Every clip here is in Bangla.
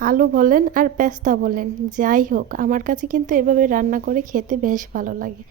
আলু বলেন আর পেস্তা বলেন, যাই হোক, আমার কাছে কিন্তু এভাবে রান্না করে খেতে বেশ ভালো লাগে।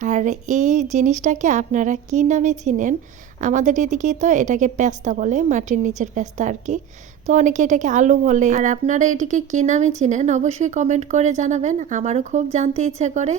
আর এই জিনিসটাকে আপনারা কি নামে চিনেন? আমাদের এদিকে তো এটাকে পেস্তা বলে, মাটির নিচের পেস্তা আর কি। তো অনেকে এটাকে আলু বলে। আর আপনারা এটিকে কি নামে চিনেন? অবশ্যই কমেন্ট করে জানাবেন। আমারও খুব জানতে ইচ্ছে করে।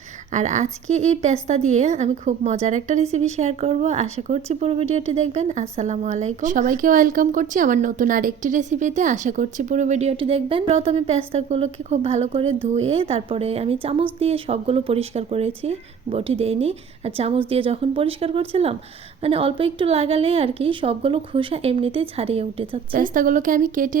আর আজকে এই পেস্তা দিয়ে আমি খুব মজার একটা রেসিপি শেয়ার করব। আশা করছি পুরো ভিডিওটি দেখবেন। আসসালামু আলাইকুম। সবাইকে ওয়েলকাম করছি আমার নতুন আরেকটি রেসিপিতে আশা করছি পুরো ভিডিওটি দেখবেন। প্রথমে পেস্তাগুলোকে খুব ভালো করে ধুয়ে, তারপরে আমি চামচ দিয়ে সবগুলো পরিষ্কার করেছি। বটি দেইনি। আর চামচ দিয়ে যখন পরিষ্কার করছিলাম মানে অল্প একটু লাগালে আর কি সবগুলো খোসা এমনিতেই ছাড়িয়ে উঠে যাচ্ছে। পেস্তাগুলোকে আমি কেটে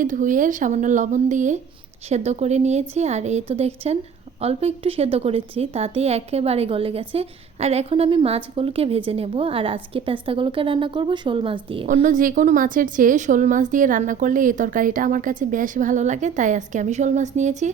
ধুয়ে সামান্য লবণ দিয়ে সেদ্ধ করে নিয়েছি। আর এই তো দেখছেন অল্প একটু সেদ্ধ করেছি, তাতেই একেবারে গলে গেছে। আর এখন আমি মাছগুলোকে ভেজে নেব। আর আজকে পেস্তাগুলোকে রান্না করব শোল মাছ দিয়ে। অন্য যে কোনো মাছের চেয়ে শোল মাছ দিয়ে রান্না করলে এই তরকারিটা আমার কাছে বেশ ভালো লাগে, তাই আজকে আমি শোল মাছ নিয়েছি।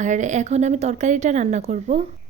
আর এখন আমি তরকারিটা রান্না করব।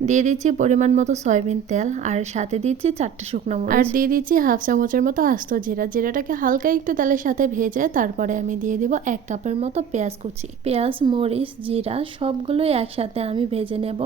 দিয়ে দিচ্ছি পরিমাণ মতো সয়াবিন তেল, আর সাথে দিচ্ছি চারটে শুকনো মরিচ। আর দিয়ে দিচ্ছি হাফ চামচের মতো আস্ত জিরা। জিরাটাকে হালকা একটু তেলের সাথে ভেজে তারপরে আমি দিয়ে দিব এক কাপের মতো পেঁয়াজ কুচি। পেঁয়াজ, মরিচ, জিরা সবগুলোই একসাথে আমি ভেজে নেব।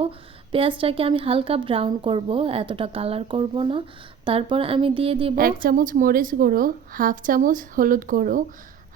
পেঁয়াজটাকে আমি হালকা ব্রাউন করব, এতটা কালার করব না। তারপর আমি দিয়ে দিব এক চামচ মরিচ গুঁড়ো, হাফ চামচ হলুদ গুঁড়ো,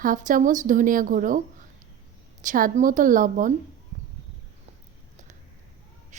হাফ চামচ ধনিয়া গুঁড়ো, স্বাদ মতো লবণ।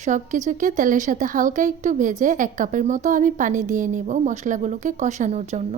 সব কিছুকে তেলের সাথে হালকা একটু ভেজে এক কাপের মতো আমি পানি দিয়ে নেব মশলাগুলোকে কষানোর জন্য।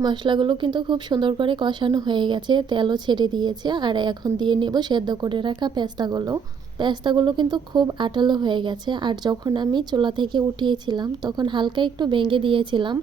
মশলাগুলো কিন্তু খুব সুন্দর করে কষানো হয়ে গেছে, তেলও ছেড়ে দিয়েছে। আর এখন দিয়ে নেব সেদ্ধ করে রাখা পেস্তাগুলো। পেস্তাগুলো কিন্তু খুব আটালো হয়ে গেছে। আর যখন আমি চোলা থেকে উঠিয়েছিলাম, তখন হালকা একটু ভেঙে দিয়েছিলাম,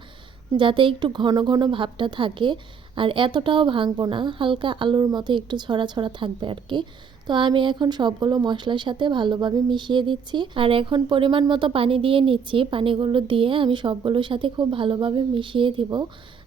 যাতে একটু ঘন ঘন ভাবটা থাকে। আর এতটাও ভাঙবো না, হালকা আলুর মতো একটু ছড়া ছড়া থাকবে আর কি। তো আমি এখন সবগুলো মশলার সাথে ভালোভাবে মিশিয়ে দিচ্ছি। আর এখন পরিমাণ মতো পানি দিয়ে নিচ্ছি। পানিগুলো দিয়ে আমি সবগুলোর সাথে খুব ভালোভাবে মিশিয়ে দিব।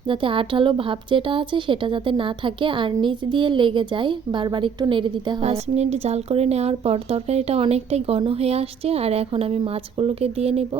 যাতে আঠালো ভাব যেটা আছে সেটা যাতে না থাকে আর নিচ দিয়ে লেগে যায়। বারবার একটু নেড়ে দিতে হয়। পাঁচ মিনিট জাল করে নেওয়ার পর তরকারিটা অনেকটাই ঘন হয়ে আসছে। আর এখন আমি মাছগুলোকে দিয়ে নেব।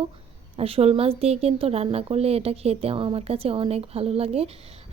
আর শোল মাছ দিয়ে কিন্তু রান্না করলে এটা খেতে আমার কাছে অনেক ভালো লাগে।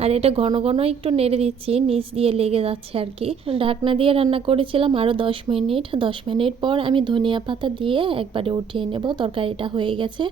আর এটা ঘন ঘন একটু নেড়ে দিচ্ছি, নিচ দিয়ে লেগে যাচ্ছে আর কি। ঢাকনা দিয়ে রান্না করেছিলাম আরও দশ মিনিট। দশ মিনিট পর আমি ধনিয়া পাতা দিয়ে একবারে উঠিয়ে নেব, তরকারিটা হয়ে গেছে।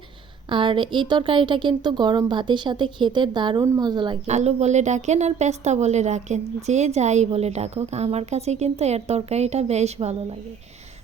আর এই তরকারিটা কিন্তু গরম ভাতের সাথে খেতে দারুণ মজা লাগে। আলু বলে ডাকেন আর পেস্তা বলে ডাকেন, যে যাই বলে ডাকুক, আমার কাছে কিন্তু এর তরকারিটা বেশ ভালো লাগে।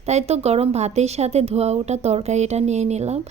তাই তো গরম ভাতের সাথে ধোয়া ওটা তরকারিটা নিয়ে নিলাম।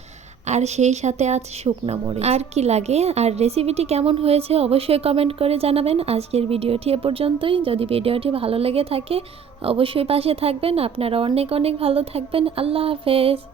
আর সেই সাথে আছে শুকনা মরিচ। আর কি লাগে? আর রেসিপিটি কেমন হয়েছে অবশ্যই কমেন্ট করে জানাবেন। আজকের ভিডিওটি এ পর্যন্তই। যদি ভিডিওটি ভালো লেগে থাকে, অবশ্যই পাশে থাকবেন। আপনারা অনেক অনেক ভালো থাকবেন। আল্লাহ হাফেজ।